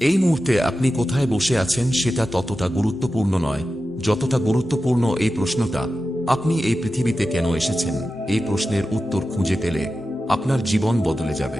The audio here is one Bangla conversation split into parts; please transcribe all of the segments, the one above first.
এই মুহূর্তে আপনি কোথায় বসে আছেন সেটা ততটা গুরুত্বপূর্ণ নয়। যতটা গুরুত্বপূর্ণ এই প্রশ্নটা, আপনি এই পৃথিবীতে কেন এসেছেন? এই প্রশ্নের উত্তর খুঁজে পেলে আপনার জীবন বদলে যাবে।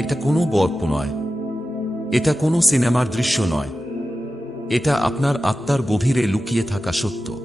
এটা কোনো গল্প নয়। এটা কোনো সিনেমার দৃশ্য নয়। এটা আপনার আত্মার গভীরে লুকিয়ে থাকা সত্য।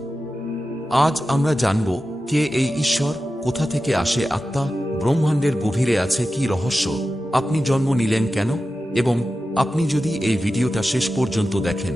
আজ আমরা জানব কে এই ঈশ্বর, কোথা থেকে আসে আত্মা, ব্রহ্মাণ্ডের গভীরে আছে কি রহস্য, আপনি জন্ম নিলেন কেন, এবং আপনি যদি এই ভিডিওটা শেষ পর্যন্ত দেখেন,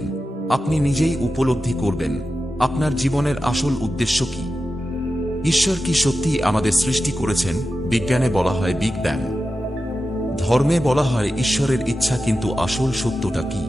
আপনি নিজেই উপলব্ধি করবেন, আপনার জীবনের আসল উদ্দেশ্য কি? ঈশ্বর কি সত্যি আমাদের সৃষ্টি করেছেন? বিজ্ঞানে বলা হয় বিগ ব্যাং ধর্মে বলা হয় ঈশ্বরের ইচ্ছা কিন্তু আসল সত্যটা কি?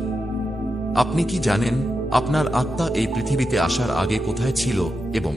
আপনি কি জানেন, আপনার আত্মা এই পৃথিবীতে আসার আগে কোথায় ছিল এবং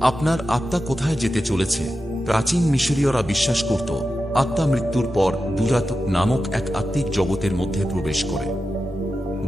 আপনার আত্মা কোথায় যেতে চলেছে? প্রাচীন মিশরীয়রা বিশ্বাস করত আত্মা মৃত্যুর পর দুরাত নামক এক আত্মিক জগতের মধ্যে প্রবেশ করে।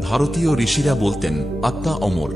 ভারতীয় ঋষিরা বলতেন, আত্মা অমর।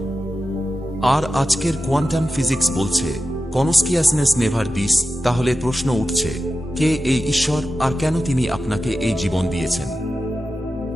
আর আজকের কোয়ান্টাম ফিজিক্স বলছে, কনস্কিয়াসনেস নেভার দিস, তাহলে প্রশ্ন উঠছে, কে এই ঈশ্বর, আর কেন তিনি আপনাকে এই জীবন দিয়েছেন?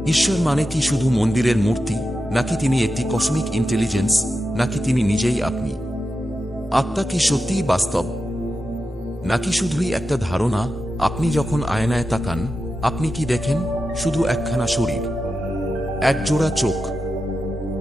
ঈশ্বর মানে কি শুধু মন্দিরের মূর্তি, নাকি তিনি একটি কসমিক ইন্টেলিজেন্স নাকি তিনি নিজেই আপনি? আত্মা কি সত্যিই বাস্তব? নাকি শুধুই একটা ধারণা আপনি যখন আয়নায় তাকান, আপনি কি দেখেন? শুধু একখানা শরীর। এক জোড়া চোখ।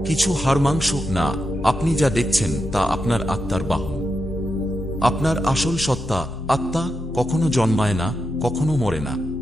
কিছু হাড়মাংস? না, আপনি যা দেখছেন তা আপনার আত্মার বাহন। আপনার আসল সত্তা, আত্মা, কখনো জন্মায় না, কখনো মরে না।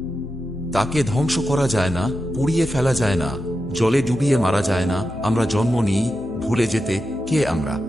তাকে ধ্বংস করা যায় না, পুড়িয়ে ফেলা যায় না, জলে ডুবিয়ে মারা যায় না, আমরা জন্ম নিই, ভুলে যেতে কে আমরা?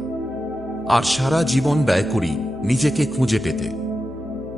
আর সারা জীবন ব্যয় করি নিজেকে খুঁজে পেতে।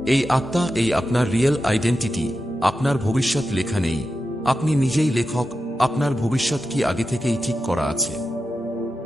এই আত্মা এই আপনার রিয়েল আইডেন্টিটি আপনার ভবিষ্যৎ লেখা নেই। আপনি নিজেই লেখক, আপনার ভবিষ্যৎ কি আগে থেকেই ঠিক করা আছে?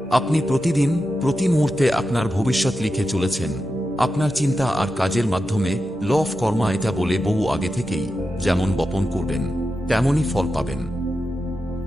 আপনি প্রতিদিন, প্রতি মুহূর্তে আপনার ভবিষ্যৎ লিখে চলেছেন। আপনার চিন্তা আর কাজের মাধ্যমে ল অফ কর্মা এটা বলে বহু আগে থেকেই যেমন বপন করবেন, তেমনই ফল পাবেন।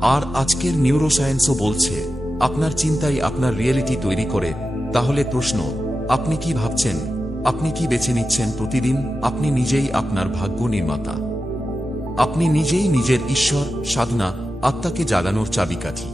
আর আজকের নিউরোসায়েন্সও বলছে, আপনার চিন্তাই আপনার রিয়েলিটি তৈরি করে। তাহলে প্রশ্ন, আপনি কি ভাবছেন? আপনি কি বেছে নিচ্ছেন প্রতিদিন? আপনি নিজেই আপনার ভাগ্য নির্মাতা। আপনি নিজেই নিজের ঈশ্বর, সাধনা, আত্মাকে জাগানোর চাবিকাঠি।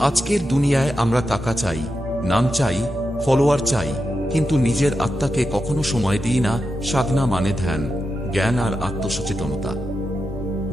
আজকের দুনিয়ায় আমরা টাকা চাই, নাম চাই, ফলোয়ার চাই, কিন্তু নিজের আত্মাকে কখনো সময় দিই না, সাধনা মানে ধ্যান, জ্ঞান আর আত্মসচেতনতা।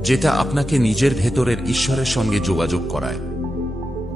যেটা আপনাকে নিজের ভেতরের ঈশ্বরের সঙ্গে যোগাযোগ করায়।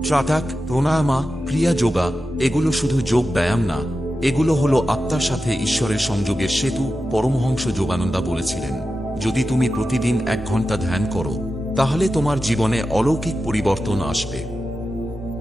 ট্রাটাক প্রণায়ামা, ক্রিয়া যোগা, এগুলো শুধু যোগ ব্যায়াম না এগুলো হলো আত্মার সাথে ঈশ্বরের সংযোগের সেতু, পরমহংস যোগানন্দা বলেছিলেন। যদি তুমি প্রতিদিন এক ঘণ্টা ধ্যান করো, তাহলে তোমার জীবনে অলৌকিক পরিবর্তন আসবে।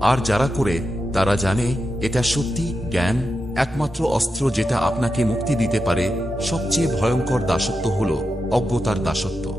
আর যারা করে, তারা জানে, এটা সত্যি, জ্ঞান, একমাত্র অস্ত্র যেটা আপনাকে মুক্তি দিতে পারে, সবচেয়ে ভয়ঙ্কর দাসত্ব হল অজ্ঞতার দাসত্ব।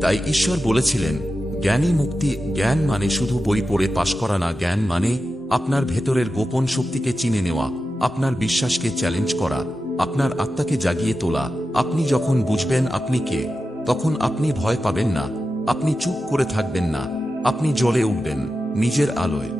তাই ঈশ্বর বলেছিলেন, জ্ঞানী মুক্তি, জ্ঞান মানে শুধু বই পড়ে পাশ করা না, জ্ঞান মানে আপনার ভেতরের গোপন শক্তিকে চিনে নেওয়া আপনার বিশ্বাসকে চ্যালেঞ্জ করা, আপনার আত্মাকে জাগিয়ে তোলা, আপনি যখন বুঝবেন আপনি কে, তখন আপনি ভয় পাবেন না, আপনি চুপ করে থাকবেন না, আপনি জ্বলে উঠবেন, নিজের আলোয়।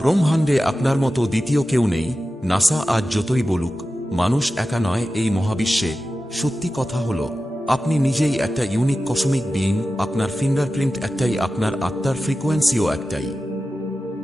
ব্রহ্মাণ্ডে আপনার মতো দ্বিতীয় কেউ নেই, নাসা আজ যতই বলুক, মানুষ একা নয় এই মহাবিশ্বে, সত্যি কথা হলো, আপনি নিজেই একটা ইউনিক কসমিক বিইং আপনার ফিঙ্গারপ্রিন্ট একটাই, আপনার আত্মার ফ্রিকোয়েন্সিও একটাই।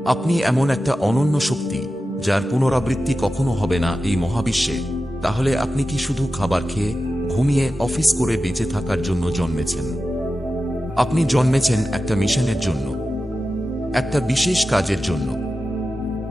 আপনি এমন একটা অনন্য শক্তি যার পুনরাবৃত্তি কখনো হবে না এই মহাবিশ্বে, তাহলে আপনি কি শুধু খাবার খেয়ে, ঘুমিয়ে অফিস করে বেঁচে থাকার জন্য জন্মেছেন? আপনি জন্মেছেন একটা মিশনের জন্য, একটা বিশেষ কাজের জন্য,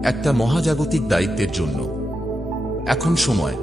একটা মহাজাগতিক দায়িত্বের জন্য। এখন সময়,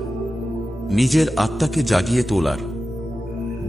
নিজের আত্মাকে জাগিয়ে তোলার।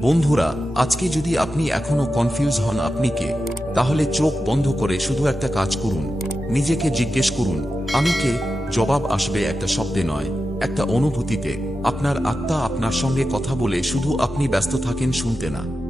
বন্ধুরা, আজকে যদি আপনি এখনও কনফিউজ হন আপনি কে, তাহলে চোখ বন্ধ করে শুধু একটা কাজ করুন, নিজেকে জিজ্ঞেস করুন, আমি কে? জবাব আসবে একটা শব্দে নয়, একটা অনুভূতিতে। আপনার আত্মা আপনার সঙ্গে কথা বলে শুধু আপনি ব্যস্ত থাকেন শুনতে না।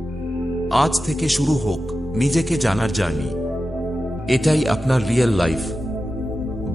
আজ থেকে শুরু হোক, নিজেকে জানার জার্নি। এটাই আপনার রিয়েল লাইফ।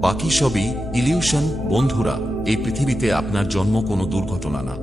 বাকি সবই ইলিউশন, বন্ধুরা, এই পৃথিবীতে আপনার জন্ম কোনো দুর্ঘটনা না।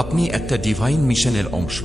আপনি একটা ডিভাইন মিশনের অংশ।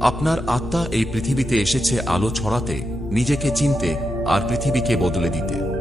আপনার আত্মা এই পৃথিবীতে এসেছে আলো ছড়াতে, নিজেকে চিনতে, আর পৃথিবীকে বদলে দিতে।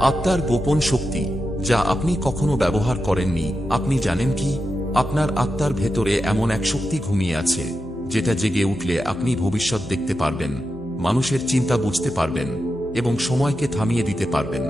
আত্মার গোপন শক্তি, যা আপনি কখনো ব্যবহার করেননি, আপনি জানেন কি? আপনার আত্মার ভেতরে এমন এক শক্তি ঘুমিয়ে আছে, যেটা জেগে উঠলে আপনি ভবিষ্যৎ দেখতে পারবেন, মানুষের চিন্তা বুঝতে পারবেন, এবং সময়কে থামিয়ে দিতে পারবেন।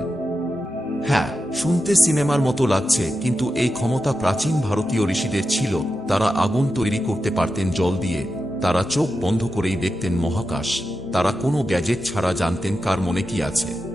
হ্যাঁ শুনতে সিনেমার মতো লাগছে, কিন্তু এই ক্ষমতা প্রাচীন ভারতীয় ঋষিদের ছিল, তারা আগুন তৈরি করতে পারতেন জল দিয়ে, তারা চোখ বন্ধ করেই দেখতেন মহাকাশ, তারা কোনো গ্যাজেট ছাড়া জানতেন কার মনে কি আছে।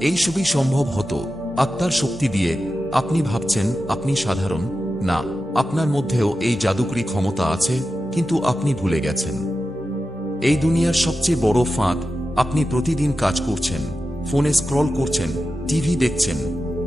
এই সবই সম্ভব হতো। আত্মার শক্তি দিয়ে আপনি ভাবছেন, আপনি সাধারণ। না, আপনার মধ্যেও এই জাদুকরী ক্ষমতা আছে, কিন্তু আপনি ভুলে গেছেন। এই দুনিয়ার সবচেয়ে বড় ফাঁদ, আপনি প্রতিদিন কাজ করছেন, ফোনে স্ক্রল করছেন, টিভি দেখছেন।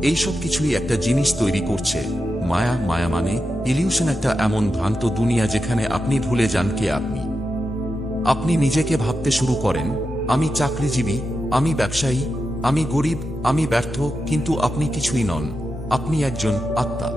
এই সব কিছুই একটা জিনিস তৈরি করছে। মায়া মায়া মানে ইলিউশন একটা এমন ভ্রান্ত দুনিয়া যেখানে আপনি ভুলে যান কে আপনি। আপনি নিজেকে ভাবতে শুরু করেন, আমি চাকরিজীবী, আমি ব্যবসায়ী আমি গরিব, আমি ব্যর্থ, কিন্তু আপনি কিছুই নন। আপনি একজন আত্মা।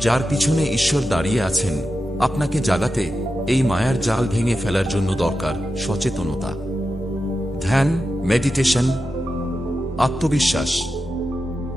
যার পিছনে ঈশ্বর দাঁড়িয়ে আছেন, আপনাকে জাগাতে এই মায়ার জাল ভেঙে ফেলার জন্য দরকার সচেতনতা। ধ্যান, মেডিটেশন, আত্মবিশ্বাস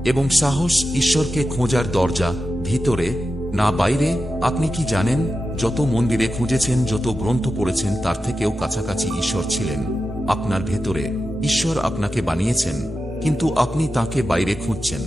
এবং সাহস ঈশ্বরকে খোঁজার দরজা ভিতরে, না বাইরে, আপনি কি জানেন, যত মন্দিরে খুঁজেছেন, যত গ্রন্থ পড়েছেন, তার থেকেও কাছাকাছি ঈশ্বর ছিলেন। আপনার ভেতরে ঈশ্বর আপনাকে বানিয়েছেন, কিন্তু আপনি তাকে বাইরে খুঁজছেন।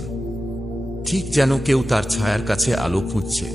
ঠিক যেন কেউ তার ছায়ার কাছে আলো খুঁজছে।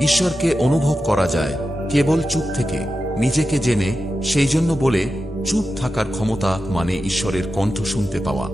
ঈশ্বরকে অনুভব করা যায়, কেবল চুপ থেকে, নিজেকে জেনে, সেই জন্য বলে, চুপ থাকার ক্ষমতা মানে ঈশ্বরের কণ্ঠ শুনতে পাওয়া।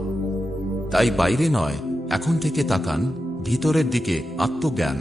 তাই বাইরে নয়, এখন থেকে তাকান, ভিতরের দিকে আত্মজ্ঞান,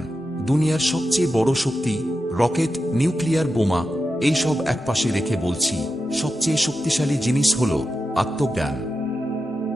দুনিয়ার সবচেয়ে বড় শক্তি, রকেট, নিউক্লিয়ার বোমা, এইসব একপাশে রেখে বলছি, সবচেয়ে শক্তিশালী জিনিস হল আত্মজ্ঞান।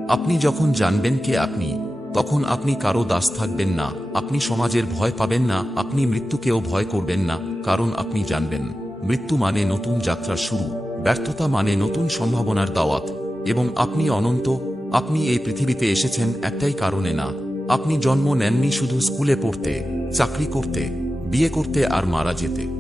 আপনি যখন জানবেন কে আপনি, তখন আপনি কারও দাস থাকবেন না, আপনি সমাজের ভয় পাবেন না, আপনি মৃত্যুকেও ভয় করবেন না, কারণ আপনি জানবেন, মৃত্যু মানে নতুন যাত্রা শুরু, ব্যর্থতা মানে নতুন সম্ভাবনার দাওয়াত, এবং আপনি অনন্ত, আপনি এই পৃথিবীতে এসেছেন একটাই কারণে না, আপনি জন্ম নেননি শুধু স্কুলে পড়তে, চাকরি করতে, বিয়ে করতে আর মারা যেতে।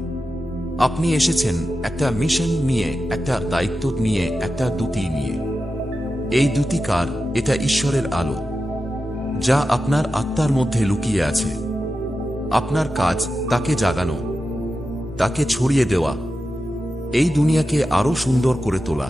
আপনি এসেছেন একটা মিশন নিয়ে, একটা দায়িত্ব নিয়ে, একটা দুটি নিয়ে। এই দুটি কার, এটা ঈশ্বরের আলো, যা আপনার আত্মার মধ্যে লুকিয়ে আছে। আপনার কাজ তাকে জাগানো, তাকে ছড়িয়ে দেওয়া, এই দুনিয়াকে আরও সুন্দর করে তোলা।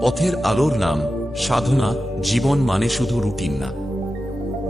পথের আলোর নাম, সাধনা, জীবন মানে শুধু রুটিন না।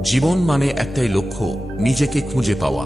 জীবন মানে একটাই লক্ষ্য, নিজেকে খুঁজে পাওয়া।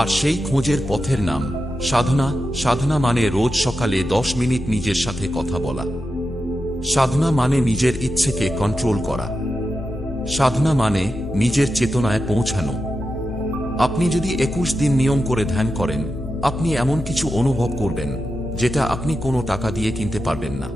আর সেই খোঁজের পথের নাম সাধনা সাধনা মানে রোজ সকালে দশ মিনিট নিজের সাথে কথা বলা। সাধনা মানে নিজের ইচ্ছেকে কন্ট্রোল করা। সাধনা মানে নিজের চেতনায় পৌঁছানো। আপনি যদি একুশ দিন নিয়ম করে ধ্যান করেন, আপনি এমন কিছু অনুভব করবেন, যেটা আপনি কোনো টাকা দিয়ে কিনতে পারবেন না।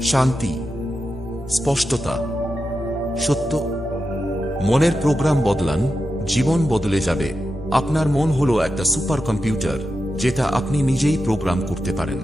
শান্তি, স্পষ্টতা, সত্য। মনের প্রোগ্রাম বদলান, জীবন বদলে যাবে। আপনার মন হলো একটা সুপার কম্পিউটার যেটা আপনি নিজেই প্রোগ্রাম করতে পারেন।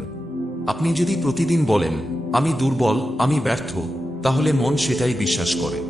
আপনি যদি প্রতিদিন বলেন, আমি দুর্বল, আমি ব্যর্থ, তাহলে মন সেটাই বিশ্বাস করে।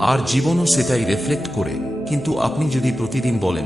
আর জীবনও সেটাই রেফ্লেক্ট করে। কিন্তু আপনি যদি প্রতিদিন বলেন,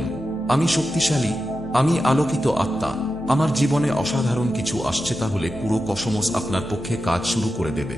আমি শক্তিশালী, আমি আলোকিত আত্মা, আমার জীবনে অসাধারণ কিছু আসছে, তাহলে পুরো কসমস আপনার পক্ষে কাজ শুরু করে দেবে।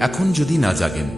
এখন যদি না জাগেন,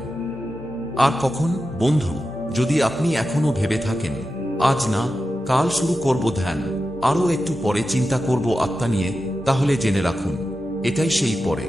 আর কখন? বন্ধু, যদি আপনি এখনও ভেবে থাকেন, আজ না, কাল শুরু করব ধ্যান। আরও একটু পরে চিন্তা করব আত্মা নিয়ে, তাহলে জেনে রাখুন, এটাই সেই পরে।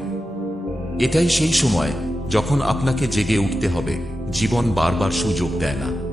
এটাই সেই সময় যখন আপনাকে জেগে উঠতে হবে, জীবন বারবার সুযোগ দেয় না।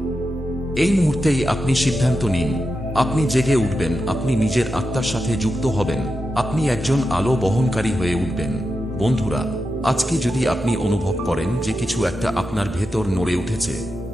এই মুহূর্তেই আপনি সিদ্ধান্ত নিন, আপনি জেগে উঠবেন, আপনি নিজের আত্মার সাথে যুক্ত হবেন, আপনি একজন আলো বহনকারী হয়ে উঠবেন। বন্ধুরা, আজকে যদি আপনি অনুভব করেন যে কিছু একটা আপনার ভেতর নড়ে উঠেছে,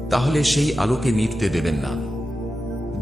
তাহলে সেই আলোকে নিভতে দেবেন না।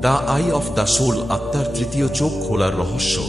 The eye of the soul আত্মার তৃতীয় চোখ খোলার রহস্য।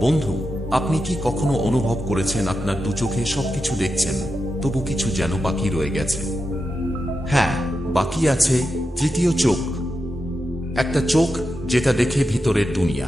বন্ধু, আপনি কি কখনো অনুভব করেছেন আপনার দু চোখে সবকিছু দেখছেন, তবু কিছু যেন বাকি রয়ে গেছে? হ্যাঁ বাকি আছে তৃতীয় চোখ। একটা চোখ যেটা দেখে ভিতরের দুনিয়া।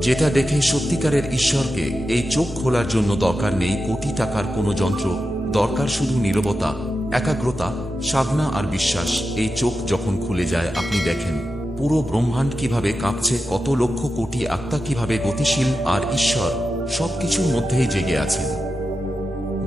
যেটা দেখে সত্যিকারের ঈশ্বরকে এই চোখ খোলার জন্য দরকার নেই কোটি টাকার কোনো যন্ত্র, দরকার শুধু নীরবতা, একাগ্রতা, সাধনা আর বিশ্বাস। এই চোখ যখন খুলে যায়, আপনি দেখেন পুরো ব্রহ্মাণ্ড কীভাবে কাঁপছে, কত লক্ষ কোটি আত্মা কীভাবে গতিশীল আর ঈশ্বর, সবকিছুর মধ্যেই জেগে আছেন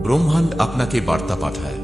ব্রহ্মাণ্ড আপনাকে বার্তা পাঠায়।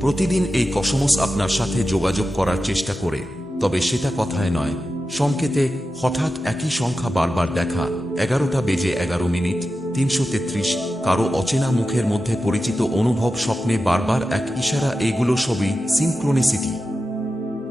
প্রতিদিন এই কসমস আপনার সাথে যোগাযোগ করার চেষ্টা করে, তবে সেটা কথায় নয়। সংকেতে হঠাৎ একই সংখ্যা বারবার দেখা, এগারোটা বেজে এগারো মিনিট, তিনশো তেত্রিশ, কারও অচেনা মুখের মধ্যে পরিচিত অনুভব স্বপ্নে বারবার এক ইশারা, এগুলো সবই সিনক্রোনিসিটি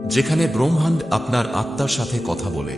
যেখানে ব্রহ্মাণ্ড আপনার আত্মার সাথে কথা বলে।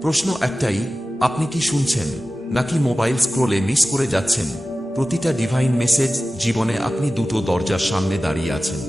প্রশ্ন একটাই, আপনি কি শুনছেন, নাকি মোবাইল স্ক্রোলে মিস করে যাচ্ছেন? প্রতিটা ডিভাইন মেসেজ জীবনে আপনি দুটো দরজার সামনে দাঁড়িয়ে আছেন।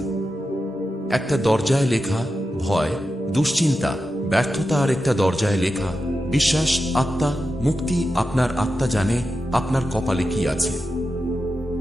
একটা দরজায় লেখা, ভয়, দুশ্চিন্তা, ব্যর্থতা আর একটা দরজায় লেখা, বিশ্বাস, আত্মা, মুক্তি, আপনার আত্মা জানে আপনার কপালে কি আছে।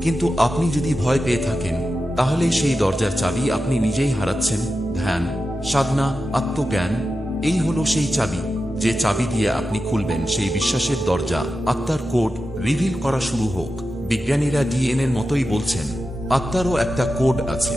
কিন্তু আপনি যদি ভয় পেয়ে থাকেন, তাহলে সেই দরজার চাবি আপনি নিজেই হারাচ্ছেন, ধ্যান। সাধনা, আত্মজ্ঞান, এই হলো সেই চাবি। যে চাবি দিয়ে আপনি খুলবেন, সেই বিশ্বাসের দরজা। আত্মার কোড রিভিল করা শুরু হোক। বিজ্ঞানীরা ডিএনএর মতোই বলছেন, আত্মারও একটা কোড আছে।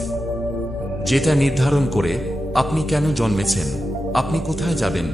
যেটা নির্ধারণ করে আপনি কেন জন্মেছেন, আপনি কোথায় যাবেন,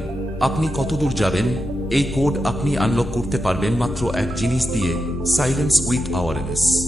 আপনি কতদূর যাবেন, এই কোড আপনি আনলক করতে পারবেন মাত্র এক জিনিস দিয়ে সাইলেন্স উইথ আওয়ারনেস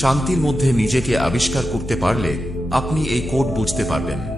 শান্তির মধ্যে নিজেকে আবিষ্কার করতে পারলে আপনি এই কোড বুঝতে পারবেন।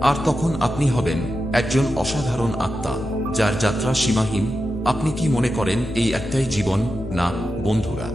আর তখন আপনি হবেন একজন অসাধারণ আত্মা, যার যাত্রা সীমাহীন। আপনি কি মনে করেন এই একটাই জীবন? না, বন্ধুরা।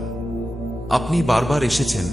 আপনি বারবার এসেছেন,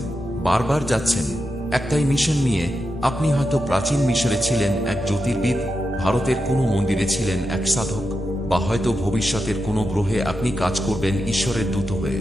বারবার যাচ্ছেন। একটাই মিশন নিয়ে আপনি হয়তো প্রাচীন মিশরে ছিলেন এক জ্যোতির্বিদ, ভারতের কোনো মন্দিরে ছিলেন এক সাধক, বা হয়তো ভবিষ্যতের কোনো গ্রহে আপনি কাজ করবেন ঈশ্বরের দূত হয়ে।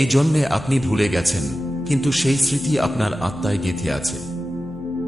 এই জন্যে আপনি ভুলে গেছেন, কিন্তু সেই স্মৃতি আপনার আত্মায় গেঁথে আছে।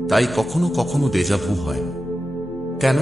তাই কখনো কখনো দেজাভু হয়। কেন?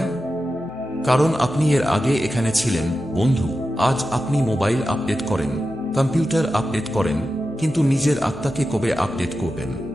কারণ আপনি এর আগে এখানে ছিলেন, বন্ধু। আজ আপনি মোবাইল আপডেট করেন, কম্পিউটার আপডেট করেন, কিন্তু নিজের আত্মাকে কবে আপডেট করবেন?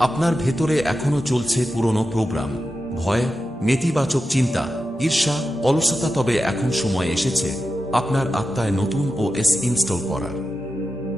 আপনার ভেতরে এখনও চলছে পুরনো প্রোগ্রাম। ভয়, নেতিবাচক চিন্তা, ঈর্ষা, অলসতা তবে এখন সময় এসেছে। আপনার আত্মায় নতুন ও এস ইনস্টল করার।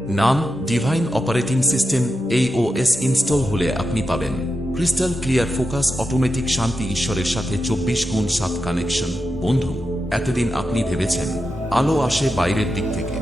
নাম ডিভাইন অপারেটিং সিস্টেম এই ও এস ইনস্টল হলে আপনি পাবেন। ক্রিস্টাল ক্লিয়ার ফোকাস অটোমেটিক শান্তি ঈশ্বরের সাথে চব্বিশ গুণ সাত কানেকশন বন্ধু, এতদিন আপনি ভেবেছেন আলো আসে বাইরের দিক থেকে।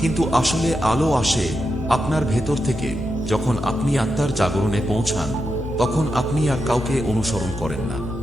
কিন্তু আসলে আলো আসে আপনার ভেতর থেকে। যখন আপনি আত্মার জাগরণে পৌঁছান, তখন আপনি আর কাউকে অনুসরণ করেন না।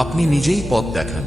আপনি নিজেই পথ দেখান।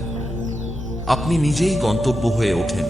আপনি নিজেই গন্তব্য হয়ে ওঠেন।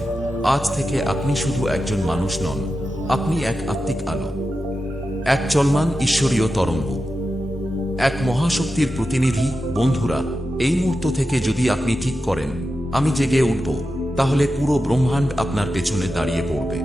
আজ থেকে আপনি শুধু একজন মানুষ নন, আপনি এক আত্মিক আলো। এক চলমান ঈশ্বরীয় তরঙ্গ। এক মহাশক্তির প্রতিনিধি, বন্ধুরা, এই মুহূর্ত থেকে যদি আপনি ঠিক করেন, আমি জেগে উঠব, তাহলে পুরো ব্রহ্মাণ্ড আপনার পেছনে দাঁড়িয়ে পড়বে।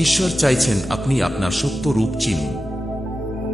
ঈশ্বর চাইছেন আপনি আপনার সত্য রূপ চিনুন।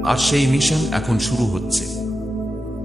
আর সেই মিশন এখন শুরু হচ্ছে।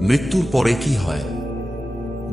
মৃত্যুর পরে কি হয়?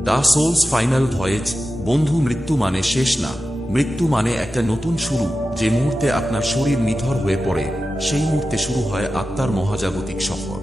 দ্য সোলস ফাইনাল ভয়েজ, বন্ধু মৃত্যু মানে শেষ না, মৃত্যু মানে একটা নতুন শুরু, যে মুহূর্তে আপনার শরীর নিথর হয়ে পড়ে, সেই মুহূর্তে শুরু হয় আত্মার মহাজাগতিক সফর।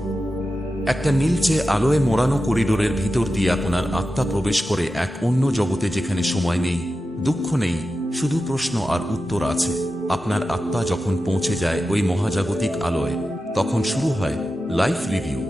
একটা নীলচে আলোয় মোড়ানো করিডোরের ভিতর দিয়ে আপনার আত্মা প্রবেশ করে এক অন্য জগতে যেখানে সময় নেই, দুঃখ নেই, শুধু প্রশ্ন আর উত্তর আছে। আপনার আত্মা যখন পৌঁছে যায় ওই মহাজাগতিক আলোয়, তখন শুরু হয় লাইফ রিভিউ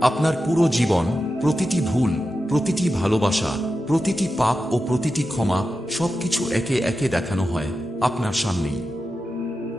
আপনার পুরো জীবন, প্রতিটি ভুল, প্রতিটি ভালোবাসা, প্রতিটি পাপ ও প্রতিটি ক্ষমা সবকিছু একে একে দেখানো হয় আপনার সামনেই।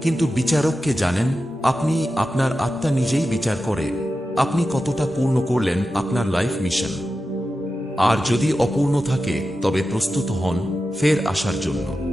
কিন্তু বিচারককে জানেন, আপনি আপনার আত্মা নিজেই বিচার করে। আপনি কতটা পূর্ণ করলেন আপনার লাইফ মিশন। আর যদি অপূর্ণ থাকে, তবে প্রস্তুত হন, ফের আসার জন্য।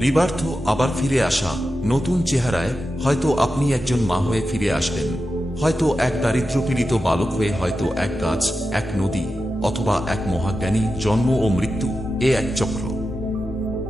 রিবার্থ আবার ফিরে আসা, নতুন চেহারায়, হয়তো আপনি একজন মা হয়ে ফিরে আসবেন। হয়তো এক দারিদ্রপীড়িত বালক হয়ে হয়তো এক গাছ, এক নদী, অথবা এক মহাজ্ঞানী জন্ম ও মৃত্যু, এ এক চক্র।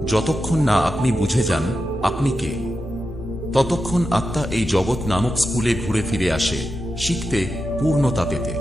যতক্ষণ না আপনি বুঝে যান, আপনি কে। ততক্ষণ আত্মা এই জগৎ নামক স্কুলে ঘুরে ফিরে আসে। শিখতে, পূর্ণতা পেতে।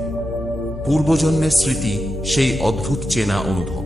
পূর্বজন্মের স্মৃতি সেই অদ্ভুত চেনা অনুভব।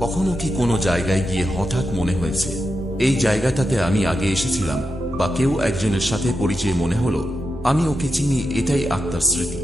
কখনো কি কোনো জায়গায় গিয়ে হঠাৎ মনে হয়েছে, এই জায়গাটাতে আমি আগে এসেছিলাম বা কেউ একজনের সাথে পরিচয় মনে হলো, আমি ওকে চিনি, এটাই আত্মার স্মৃতি।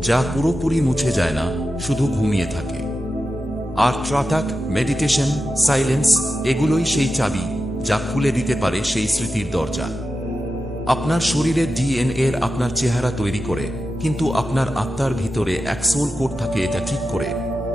যা পুরোপুরি মুছে যায় না, শুধু ঘুমিয়ে থাকে। আর ট্রাটাক মেডিটেশন, সাইলেন্স, এগুলোই সেই চাবি যা খুলে দিতে পারে সেই স্মৃতির দরজা। আপনার শরীরে ডিএনএ আপনার চেহারা তৈরি করে, কিন্তু আপনার আত্মার ভিতরে এক সোল কোড থাকে এটা ঠিক করে।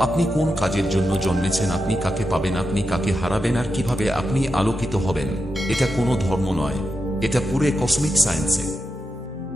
আপনি কোন কাজের জন্য জন্মেছেন, আপনি কাকে পাবেন, আপনি কাকে হারাবেন, আর কীভাবে আপনি আলোকিত হবেন, এটা কোনো ধর্ম নয়। এটা পুরে কসমিক সায়েন্সে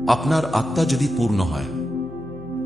আপনার আত্মা যদি পূর্ণ হয়,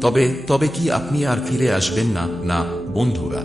তবে তবে কি আপনি আর ফিরে আসবেন না? না, বন্ধুরা।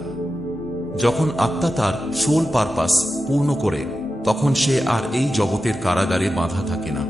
যখন আত্মা তার সোল পারপাস পূর্ণ করে, তখন সে আর এই জগতের কারাগারে বাঁধা থাকে না।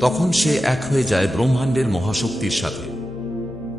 তখন সে এক হয়ে যায় ব্রহ্মাণ্ডের মহাশক্তির সাথে।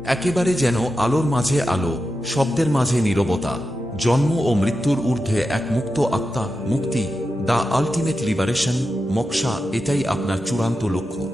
একেবারে যেন আলোর মাঝে আলো, শব্দের মাঝে নীরবতা, জন্ম ও মৃত্যুর ঊর্ধ্বে এক মুক্ত আত্মা, মুক্তি, দ্য আলটিমেট লিবারেশন মক্সা এটাই আপনার চূড়ান্ত লক্ষ্য।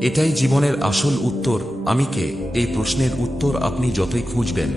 এটাই জীবনের আসল উত্তর, আমি কে? এই প্রশ্নের উত্তর আপনি যতই খুঁজবেন,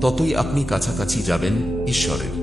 ততই আপনি কাছাকাছি যাবেন ঈশ্বরের।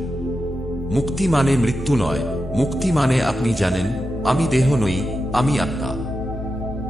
মুক্তি মানে মৃত্যু নয়, মুক্তি মানে আপনি জানেন, আমি দেহ নই, আমি আত্মা।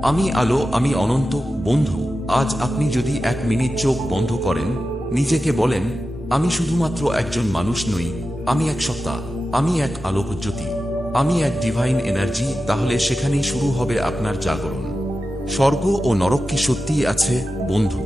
আমি আলো, আমি অনন্ত, বন্ধু, আজ আপনি যদি এক মিনিট চোখ বন্ধ করেন, নিজেকে বলেন, আমি শুধুমাত্র একজন মানুষ নই, আমি এক সত্তা, আমি এক আলোকজ্যোতি, আমি এক ডিভাইন এনার্জি তাহলে সেখানেই শুরু হবে আপনার জাগরণ। স্বর্গ ও নরক কি সত্যিই আছে, বন্ধু?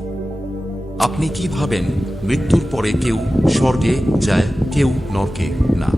আপনি কি ভাবেন, মৃত্যুর পরে কেউ স্বর্গে যায়, কেউ নরকে? না।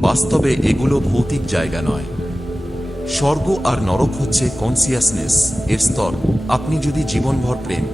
বাস্তবে এগুলো ভৌতিক জায়গা নয়। স্বর্গ আর নরক হচ্ছে কনসিয়াসনেস এর স্তর। আপনি যদি জীবনভর প্রেম,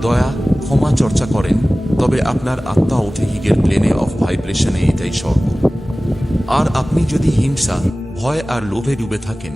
দয়া, ক্ষমা চর্চা করেন, তবে আপনার আত্মা ওঠে হিগের প্লেনে অফ ভাইব্রেশনে এটাই স্বর্গ। আর আপনি যদি হিংসা, ভয় আর লোভে ডুবে থাকেন,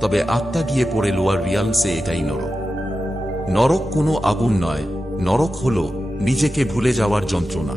তবে আত্মা গিয়ে পড়ে লোয়ার রিয়ালসে এটাই নরক। নরক কোনো আগুন নয়, নরক হল নিজেকে ভুলে যাওয়ার যন্ত্রণা।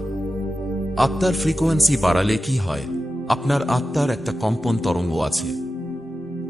আত্মার ফ্রিকোয়েন্সি বাড়ালে কি হয়? আপনার আত্মার একটা কম্পন তরঙ্গ আছে।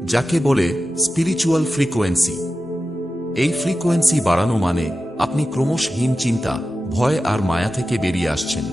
যাকে বলে স্পিরিচুয়াল ফ্রিকোয়েন্সি এই ফ্রিকোয়েন্সি বাড়ানো মানে আপনি ক্রমশহীন চিন্তা, ভয় আর মায়া থেকে বেরিয়ে আসছেন।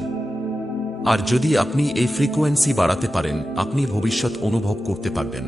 আর যদি আপনি এই ফ্রিকোয়েন্সি বাড়াতে পারেন, আপনি ভবিষ্যৎ অনুভব করতে পারবেন।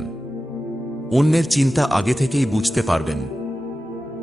অন্যের চিন্তা আগে থেকেই বুঝতে পারবেন।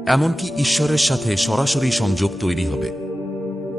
এমনকি ঈশ্বরের সাথে সরাসরি সংযোগ তৈরি হবে।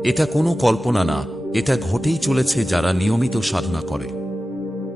এটা কোনো কল্পনা না, এটা ঘটেই চলেছে যারা নিয়মিত সাধনা করে।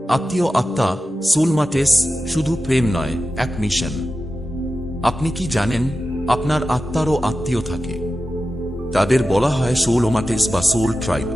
আত্মীয় আত্মা, সোলমাটেস শুধু প্রেম নয়, এক মিশন। আপনি কি জানেন, আপনার আত্মারও আত্মীয় থাকে। তাদের বলা হয় সোলোমাটেস বা সোল ট্রাইব।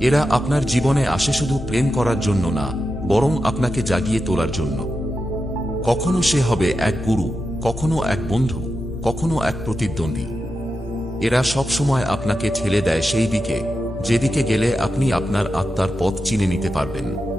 এরা আপনার জীবনে আসে শুধু প্রেম করার জন্য না, বরং আপনাকে জাগিয়ে তোলার জন্য। কখনো সে হবে এক গুরু, কখনো এক বন্ধু, কখনো এক প্রতিদ্বন্দ্বী। এরা সবসময় আপনাকে ঠেলে দেয় সেই দিকে, যেদিকে গেলে আপনি আপনার আত্মার পথ চিনে নিতে পারবেন।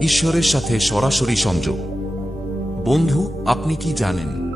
ঈশ্বরের সাথে সরাসরি সংযোগ। বন্ধু, আপনি কি জানেন?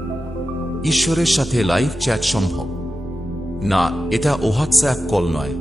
ঈশ্বরের সাথে লাইভ চ্যাট সম্ভব। না, এটা ওহাটসঅ্যাপ কল নয়।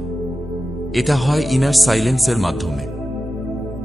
এটা হয় ইনার সাইলেন্সের মাধ্যমে।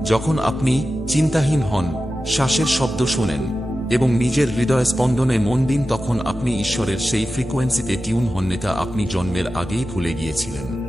যখন আপনি চিন্তাহীন হন, শ্বাসের শব্দ শোনেন এবং নিজের হৃদয় স্পন্দনে মন দিন, তখন আপনি ঈশ্বরের সেই ফ্রিকোয়েন্সিতে টিউন হন নেতা আপনি জন্মের আগেই ভুলে গিয়েছিলেন।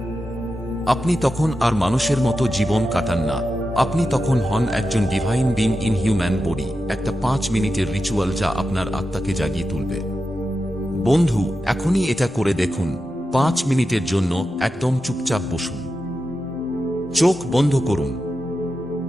আপনি তখন আর মানুষের মতো জীবন কাটান না। আপনি তখন হন একজন divine being in human body একটা পাঁচ মিনিটের রিচুয়াল যা আপনার আত্মাকে জাগিয়ে তুলবে। বন্ধু, এখনই এটা করে দেখুন, পাঁচ মিনিটের জন্য একদম চুপচাপ বসুন। চোখ বন্ধ করুন।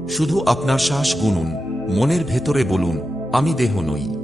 শুধু আপনার শ্বাস গুনুন, মনের ভেতরে বলুন, আমি দেহ নই।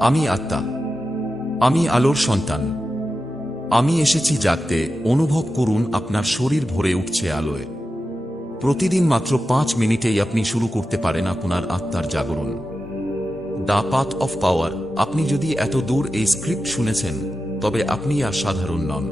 আমি আত্মা। আমি আলোর সন্তান। আমি এসেছি জাগতে, অনুভব করুন আপনার শরীর ভরে উঠছে আলোয়। প্রতিদিন মাত্র পাঁচ মিনিটেই আপনি শুরু করতে পারেন আপনার আত্মার জাগরণ। দ্য পাথ অফ পাওয়ার, আপনি যদি এত দূর এই স্ক্রিপ্ট শুনেছেন, তবে আপনি আর সাধারণ নন।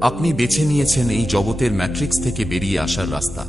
আপনি বেছে নিয়েছেন এই জগতের ম্যাট্রিক্স থেকে বেরিয়ে আসার রাস্তা।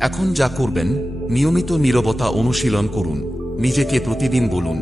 এখন যা করবেন, নিয়মিত নীরবতা অনুশীলন করুন, নিজেকে প্রতিদিন বলুন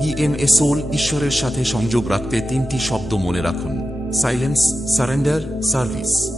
ই এম এ সোল ঈশ্বরের সাথে সংযোগ রাখতে তিনটি শব্দ মনে রাখুন সাইলেন্স সারেন্ডার সার্ভিস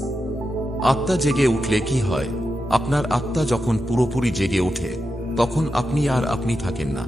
আত্মা জেগে উঠলে কি হয়? আপনার আত্মা যখন পুরোপুরি জেগে ওঠে, তখন আপনি আর আপনি থাকেন না।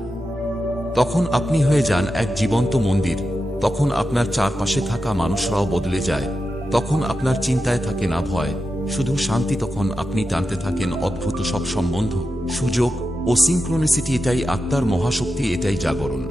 তখন আপনি হয়ে যান এক জীবন্ত মন্দির, তখন আপনার চারপাশে থাকা মানুষরাও বদলে যায়, তখন আপনার চিন্তায় থাকে না ভয়, শুধু শান্তি তখন আপনি টানতে থাকেন অদ্ভুত সব সম্বন্ধ, সুযোগ ও সিঙ্ক্রোনিসিটি এটাই আত্মার মহাশক্তি, এটাই জাগরণ।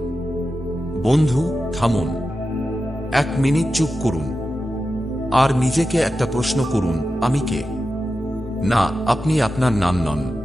বন্ধু, থামুন। এক মিনিট চুপ করুন। আর নিজেকে একটা প্রশ্ন করুন, আমি কে? না, আপনি আপনার নাম নন।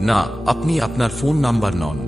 না, আপনি আপনার ফোন নাম্বার নন।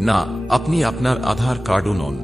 না, আপনি আপনার আধার কার্ডও নন।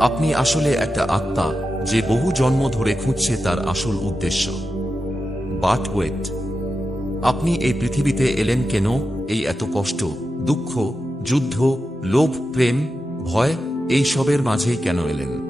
আপনি আসলে একটা আত্মা, যে বহু জন্ম ধরে খুঁজছে তার আসল উদ্দেশ্য। But wait. আপনি এই পৃথিবীতে এলেন কেন? এই এত কষ্ট, দুঃখ, যুদ্ধ, লোভ, প্রেম, ভয়, এই সবের মাঝেই কেন এলেন?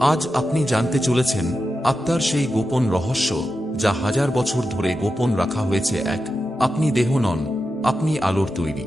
আজ আপনি জানতে চলেছেন আত্মার সেই গোপন রহস্য যা হাজার বছর ধরে গোপন রাখা হয়েছে এক, আপনি দেহ নন, আপনি আলোর তৈরি।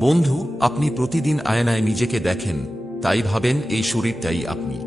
বন্ধু, আপনি প্রতিদিন আয়নায় নিজেকে দেখেন, তাই ভাবেন এই শরীরটাই আপনি।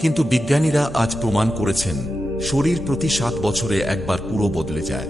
কিন্তু বিজ্ঞানীরা আজ প্রমাণ করেছেন, শরীর প্রতি সাত বছরে একবার পুরো বদলে যায়।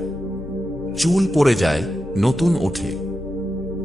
চুল পড়ে যায়, নতুন ওঠে।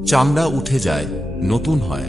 চামড়া উঠে যায়, নতুন হয়।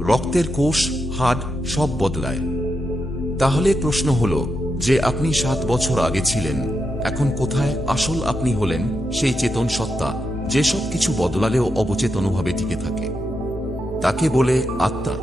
রক্তের কোষ, হাড় সব বদলায়। তাহলে প্রশ্ন হল, যে আপনি সাত বছর আগে ছিলেন, এখন কোথায় আসল আপনি হলেন সেই চেতন সত্তা, যে সব কিছু বদলালেও অবচেতনভাবে টিকে থাকে। তাকে বলে আত্মা।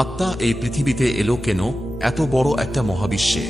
আত্মা এই পৃথিবীতে এলো কেন? এত বড় একটা মহাবিশ্বে।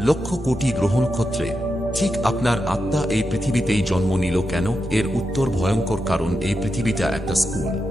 লক্ষ কোটি গ্রহ নক্ষত্রে ঠিক আপনার আত্মা এই পৃথিবীতেই জন্ম নিল কেন? এর উত্তর ভয়ঙ্কর কারণ এই পৃথিবীটা একটা স্কুল।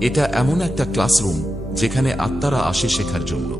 এটা এমন একটা ক্লাসরুম যেখানে আত্মারা আসে শেখার জন্য।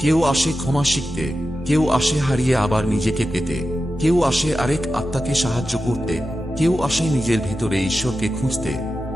কেউ আসে ক্ষমা শিখতে, কেউ আসে হারিয়ে আবার নিজেকে পেতে, কেউ আসে আরেক আত্মাকে সাহায্য করতে, কেউ আসে নিজের ভিতরে ঈশ্বরকে খুঁজতে।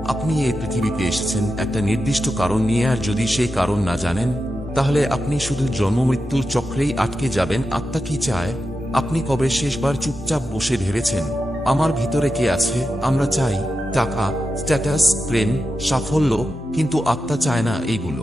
আপনি এই পৃথিবীতে এসেছেন একটা নির্দিষ্ট কারণ নিয়ে, আর যদি সেই কারণ না জানেন, তাহলে আপনি শুধু জন্ম মৃত্যুর চক্রেই আটকে যাবেন। আত্মা কি চায়? আপনি কবে শেষবার চুপচাপ বসে ভেবেছেন আমার ভিতরে কে আছে? আমরা চাই, টাকা স্ট্যাটাস প্রেম, সাফল্য কিন্তু আত্মা চায় না এইগুলো।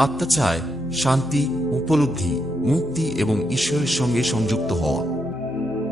আত্মা চায় শান্তি, উপলব্ধি, মুক্তি এবং ঈশ্বরের সঙ্গে সংযুক্ত হওয়া।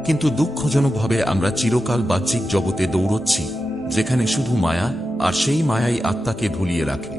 কিন্তু দুঃখজনকভাবে আমরা চিরকাল বাহ্যিক জগতে দৌড়চ্ছি, যেখানে শুধু মায়া আর সেই মায়াই আত্মাকে ভুলিয়ে রাখে।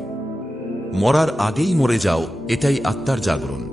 মরার আগেই মরে যাও, এটাই আত্মার জাগরণ।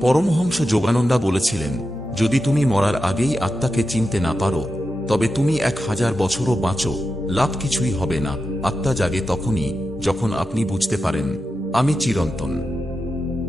পরমহংস যোগানন্দা বলেছিলেন, যদি তুমি মরার আগেই আত্মাকে চিনতে না পারো, তবে তুমি এক হাজার বছরও বাঁচো। লাভ কিছুই হবে না। আত্মা জাগে তখনই, যখন আপনি বুঝতে পারেন, আমি চিরন্তন।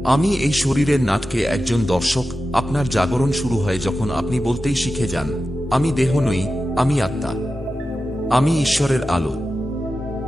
আমি এই শরীরের নাটকে একজন দর্শক, আপনার জাগরণ শুরু হয় যখন আপনি বলতেই শিখে যান, আমি দেহ নই, আমি আত্মা। আমি ঈশ্বরের আলো।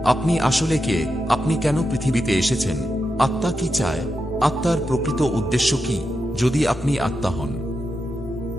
আপনি আসলে কে? আপনি কেন পৃথিবীতে এসেছেন? আত্মা কি চায়? আত্মার প্রকৃত উদ্দেশ্য কি, যদি আপনি আত্মা হন?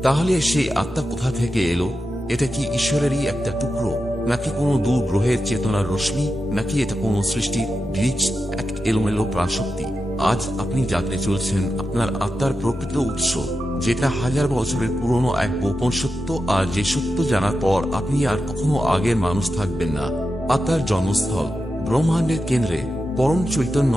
তাহলে সেই আত্মা কোথা থেকে এলো? এটা কি ঈশ্বরেরই একটা টুকরো? নাকি কোনো দূর গ্রহের চেতনার রশ্মি, নাকি এটা কোনো সৃষ্টির গ্লিচ এক এলোমেলো প্রাণশক্তি? আজ আপনি জানতে চলছেন আপনার আত্মার প্রকৃত উৎস, যেটা হাজার বছরের পুরনো এক গোপন সত্য আর যে সত্য জানার পর আপনি আর কখনো আগের মানুষ থাকবেন না। আত্মার জন্মস্থল, ব্রহ্মাণ্ডের কেন্দ্রে, পরম চৈতন্য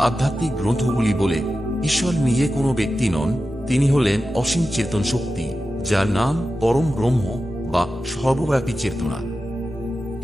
আধ্যাত্মিক গ্রন্থগুলি বলে, ঈশ্বর নিজে কোনো ব্যক্তি নন, তিনি হলেন অসীম চেতন শক্তি, যার নাম পরম ব্রহ্ম বা সর্বব্যাপী চেতনা।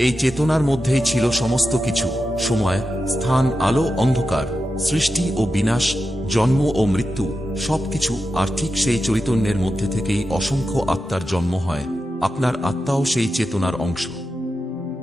এই চেতনার মধ্যেই ছিল সমস্ত কিছু। সময়, স্থান, আলো, অন্ধকার, সৃষ্টি ও বিনাশ, জন্ম ও মৃত্যু, সবকিছু আর ঠিক সেই চৈতন্যের মধ্যে থেকেই অসংখ্য আত্মার জন্ম হয়। আপনার আত্মাও সেই চেতনার অংশ।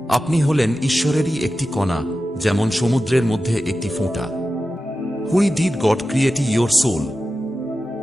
আপনি হলেন ঈশ্বরেরই একটি কণা, যেমন সমুদ্রের মধ্যে একটি ফোঁটা। Who did God create your soul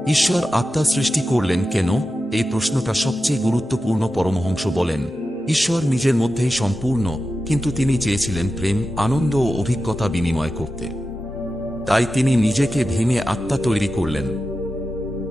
ঈশ্বর আত্মা সৃষ্টি করলেন কেন? এই প্রশ্নটা সবচেয়ে গুরুত্বপূর্ণ পরমহংস বলেন। ঈশ্বর নিজের মধ্যেই সম্পূর্ণ, কিন্তু তিনি চেয়েছিলেন প্রেম, আনন্দ ও অভিজ্ঞতা বিনিময় করতে। তাই তিনি নিজেকে ভেঙে আত্মা তৈরি করলেন।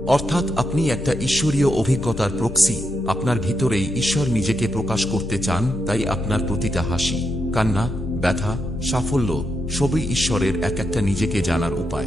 অর্থাৎ আপনি একটা ঈশ্বরীয় অভিজ্ঞতার প্রক্সি, আপনার ভিতরেই ঈশ্বর নিজেকে প্রকাশ করতে চান, তাই আপনার প্রতিটা হাসি, কান্না, ব্যথা, সাফল্য, সবই ঈশ্বরের এক একটা নিজেকে জানার উপায়।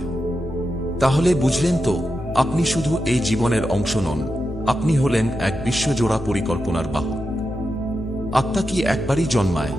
তাহলে বুঝলেন তো, আপনি শুধু এই জীবনের অংশ নন, আপনি হলেন এক বিশ্বজোড়া পরিকল্পনার বাহক। আত্মা কি একবারই জন্মায়?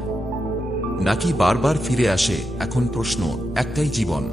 নাকি বারবার ফিরে আসে? এখন প্রশ্ন, একটাই জীবন।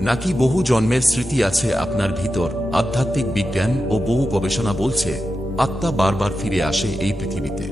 নাকি বহু জন্মের স্মৃতি আছে আপনার ভিতর? আধ্যাত্মিক বিজ্ঞান ও বহু গবেষণা বলছে, আত্মা বারবার ফিরে আসে এই পৃথিবীতে।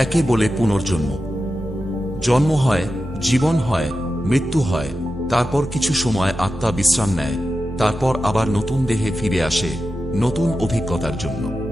একে বলে পুনর্জন্ম। জন্ম হয়, জীবন হয়, মৃত্যু হয়, তারপর কিছু সময় আত্মা বিশ্রাম নেয়, তারপর আবার নতুন দেহে ফিরে আসে, নতুন অভিজ্ঞতার জন্য।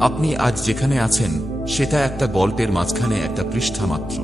আপনি আজ যেখানে আছেন সেটা একটা গল্পের মাঝখানে একটা পৃষ্ঠা মাত্র।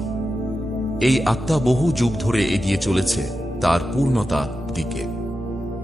এই আত্মা বহু যুগ ধরে এগিয়ে চলেছে তার পূর্ণতা দিকে।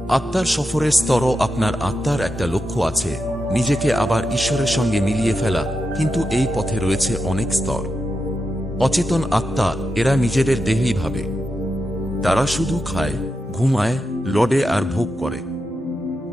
আত্মার সফরের স্তরও আপনার আত্মার একটা লক্ষ্য আছে, নিজেকে আবার ঈশ্বরের সঙ্গে মিলিয়ে ফেলা, কিন্তু এই পথে রয়েছে অনেক স্তর। অচেতন আত্মা এরা নিজেদের দেহেই ভাবে। তারা শুধু খায়, ঘুমায়, লড়ে আর ভোগ করে।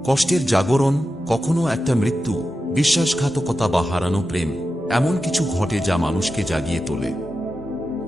কষ্টের জাগরণ, কখনো একটা মৃত্যু, বিশ্বাসঘাতকতা বা হারানো প্রেম। এমন কিছু ঘটে যা মানুষকে জাগিয়ে তোলে।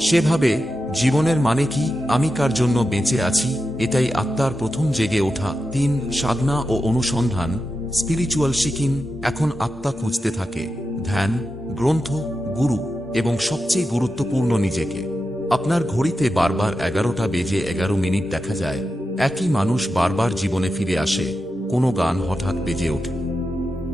সেভাবে জীবনের মানে কি, আমি কার জন্য বেঁচে আছি, এটাই আত্মার প্রথম জেগে ওঠা। তিন, সাধনা ও অনুসন্ধান স্পিরিচুয়াল শিকিং এখন আত্মা খুঁজতে থাকে। ধ্যান, গ্রন্থ, গুরু এবং সবচেয়ে গুরুত্বপূর্ণ নিজেকে। আপনার ঘড়িতে বারবার এগারোটা বেজে এগারো মিনিট দেখা যায়। একই মানুষ বারবার জীবনে ফিরে আসে। কোনো গান হঠাৎ বেজে ওঠে।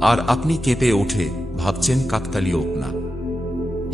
আর আপনি কেঁপে ওঠে। ভাবছেন কাকতালীয় না।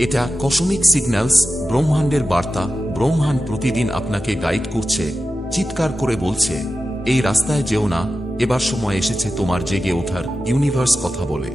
এটা কসমিক সিগন্যালস, ব্রহ্মাণ্ডের বার্তা, ব্রহ্মাণ্ড প্রতিদিন আপনাকে গাইড করছে, চিৎকার করে বলছে, এই রাস্তায় যেও না, এবার সময় এসেছে তোমার জেগে ওঠার, ইউনিভার্স কথা বলে।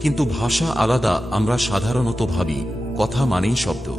কিন্তু ভাষা আলাদা, আমরা সাধারণত ভাবি, কথা মানেই শব্দ।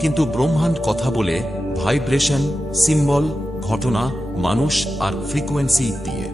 কিন্তু ব্রহ্মাণ্ড কথা বলে, ভাইব্রেশন, সিম্বল, ঘটনা, মানুষ আর ফ্রিকোয়েন্সি দিয়ে।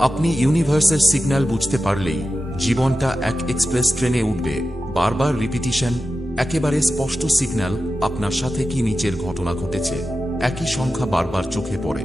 আপনি ইউনিভার্সের সিগন্যাল বুঝতে পারলেই জীবনটা এক এক্সপ্রেস ট্রেনে উঠবে। বারবার রিপিটিশন একেবারে স্পষ্ট সিগন্যাল আপনার সাথে কি নিচের ঘটনা ঘটেছে। একই সংখ্যা বারবার চোখে পড়ে।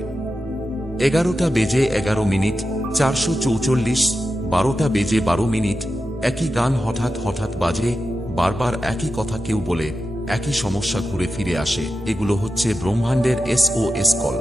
এগারোটা বেজে এগারো মিনিট, চারশো চৌচল্লিশ, বারোটা বেজে বারো মিনিট, একই গান হঠাৎ হঠাৎ বাজে, বারবার একই কথা কেউ বলে, একই সমস্যা ঘুরে ফিরে আসে। এগুলো হচ্ছে ব্রহ্মাণ্ডের S O S call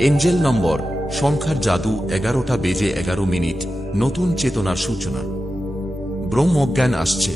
angel number সংখ্যার জাদু, এগারোটা বেজে এগারো মিনিট। নতুন চেতনার সূচনা। ব্রহ্মজ্ঞান আসছে।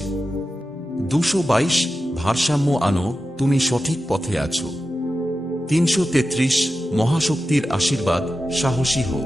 দুশো বাইশ ভারসাম্য আনো, তুমি সঠিক পথে আছো। তিনশো তেত্রিশ মহাশক্তির আশীর্বাদ, সাহসী হো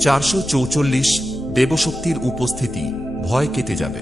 চারশো চৌচল্লিশ দেবশক্তির উপস্থিতি, ভয় কেটে যাবে।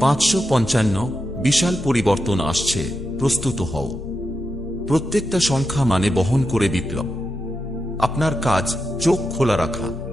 পাঁচশো পঞ্চান্ন বিশাল পরিবর্তন আসছে, প্রস্তুত হও। প্রত্যেকটা সংখ্যা মানে বহন করে বিপ্লব। আপনার কাজ চোখ খোলা রাখা।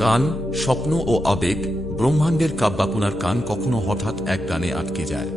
গান, স্বপ্ন ও আবেগ ব্রহ্মাণ্ডের কাব্যাপনার কান কখনো হঠাৎ এক গানে আটকে যায়।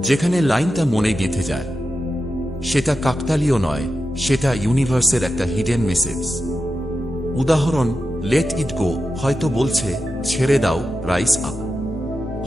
যেখানে লাইনটা মনে গেঁথে যায়। সেটা কাকতালীয় নয়, সেটা ইউনিভার্সের একটা হিডেন মেসেজ উদাহরণ লেট ইট গো হয়তো বলছে, ছেড়ে দাও রাইস আপ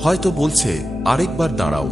হয়তো বলছে, আরেকবার দাঁড়াও।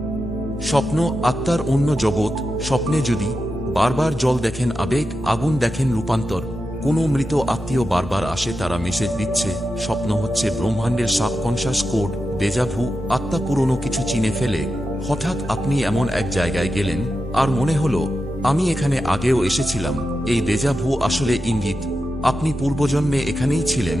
স্বপ্ন, আত্মার অন্য জগৎ, স্বপ্নে যদি বারবার জল দেখেন আবেগ, আগুন দেখেন রূপান্তর কোনো মৃত আত্মীয় বারবার আসে, তারা মেসেজ দিচ্ছে, স্বপ্ন হচ্ছে ব্রহ্মাণ্ডের সাবকনশাস কোড ডেজাভু আত্মা পুরনো কিছু চিনে ফেলে, হঠাৎ আপনি এমন এক জায়গায় গেলেন, আর মনে হলো, আমি এখানে আগেও এসেছিলাম, এই ডেজাভু আসলে ইঙ্গিত, আপনি পূর্বজন্মে এখানেই ছিলেন,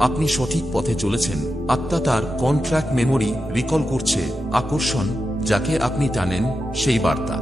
আপনি সঠিক পথে চলেছেন, আত্মা তার কন্ট্রাক্ট মেমোরি রিকল করছে, আকর্ষণ, যাকে আপনি টানেন, সেই বার্তা।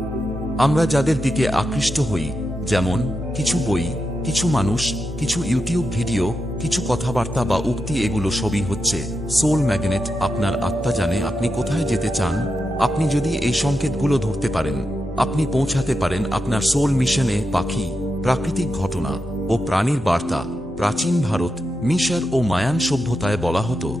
আমরা যাদের দিকে আকৃষ্ট হই, যেমন কিছু বই কিছু মানুষ, কিছু ইউটিউব ভিডিও, কিছু কথাবার্তা বা উক্তি এগুলো সবই হচ্ছে। সোল ম্যাগনেট, আপনার আত্মা জানে আপনি কোথায় যেতে চান। আপনি যদি এই সংকেতগুলো ধরতে পারেন, আপনি পৌঁছাতে পারেন আপনার সোল মিশনে পাখি, প্রাকৃতিক ঘটনা ও প্রাণীর বার্তা। প্রাচীন ভারত, মিশর ও মায়ান সভ্যতায় বলা হতো,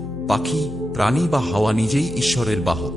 পাখি, প্রাণী বা হাওয়া নিজেই ঈশ্বরের বাহক।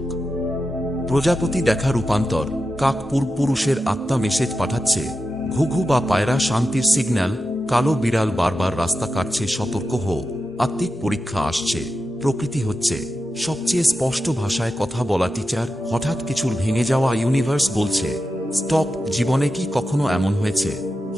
প্রজাপতি দেখা রূপান্তর, কাক পুরুষের আত্মা মেসেজ পাঠাচ্ছে। ঘুঘু বা পায়রা শান্তির সিগন্যাল, কালো বিড়াল বারবার রাস্তা কাটছে, সতর্ক হো আত্মিক পরীক্ষা আসছে। প্রকৃতি হচ্ছে, সবচেয়ে স্পষ্ট ভাষায় কথা বলা টিচার, হঠাৎ কিছুর ভেঙে যাওয়া ইউনিভার্স বলছে, স্টপ, জীবনে কি কখনো এমন হয়েছে?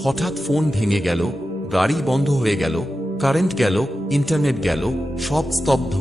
হঠাৎ ফোন ভেঙে গেল, গাড়ি বন্ধ হয়ে গেল, কারেন্ট গেল, ইন্টারনেট গেল, সব স্তব্ধ।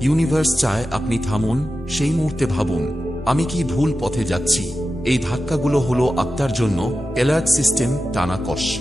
ইউনিভার্স চায়, আপনি থামুন, সেই মুহূর্তে ভাবুন, আমি কি ভুল পথে যাচ্ছি? এই ধাক্কাগুলো হলো আত্মার জন্য অ্যালার্ট সিস্টেম টানা কষ।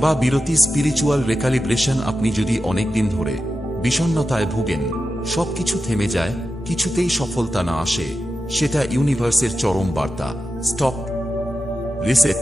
বা বিরতি স্পিরিচুয়াল রেকালিব্রেশন আপনি যদি অনেকদিন ধরে বিষণ্নতায় ভুগেন, সবকিছু থেমে যায়, কিছুতেই সফলতা না আসে, সেটা ইউনিভার্সের চরম বার্তা। Stop. Reset.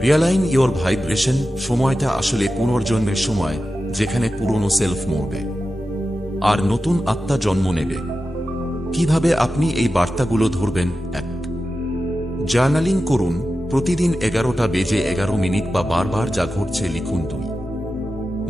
Realign your vibration সময়টা আসলে পুনর্জন্মের সময়, যেখানে পুরনো সেলফ মরবে। আর নতুন আত্মা জন্ম নেবে। কীভাবে আপনি এই বার্তাগুলো ধরবেন, এক জার্নালিং করুন, প্রতিদিন এগারোটা বেজে এগারো মিনিট বা বারবার যা ঘটছে লিখুন দুই।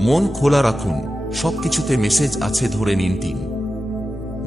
মন খোলা রাখুন, সবকিছুতে মেসেজ আছে ধরে নিন তিন।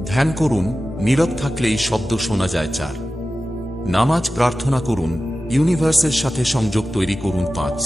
ধ্যান করুন, নীরব থাকলেই শব্দ শোনা যায় চার। নামাজ প্রার্থনা করুন, ইউনিভার্সের সাথে সংযোগ তৈরি করুন পাঁচ।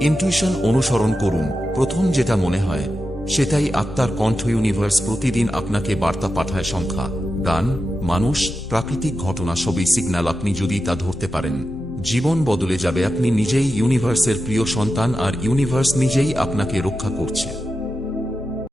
ইনটিউশন অনুসরণ করুন, প্রথম যেটা মনে হয়, সেটাই আত্মার কণ্ঠ ইউনিভার্স প্রতিদিন আপনাকে বার্তা পাঠায় সংখ্যা। গান মানুষ, প্রাকৃতিক ঘটনা সবই সিগন্যাল আপনি যদি তা ধরতে পারেন। জীবন বদলে যাবে আপনি নিজেই ইউনিভার্সের প্রিয় সন্তান আর ইউনিভার্স নিজেই আপনাকে রক্ষা করছে।